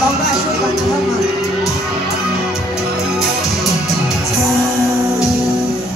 ร้ได้ช่วยกันนะครับเธอ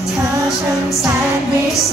เธอช่างแสนวิเศ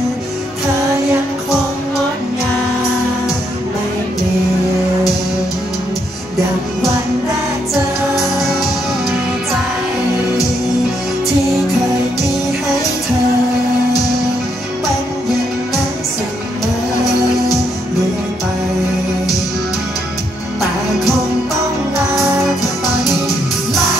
ษ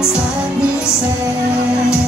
inside me say